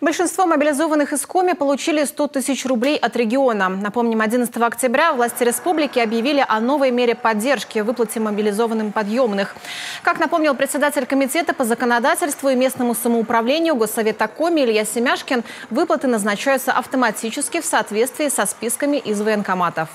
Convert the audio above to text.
Большинство мобилизованных из Коми получили 100 тысяч рублей от региона. Напомним, 11 октября власти республики объявили о новой мере поддержки в выплате мобилизованным подъемных. Как напомнил председатель комитета по законодательству и местному самоуправлению Госсовета Коми Илья Семяшкин, выплаты назначаются автоматически в соответствии со списками из военкоматов.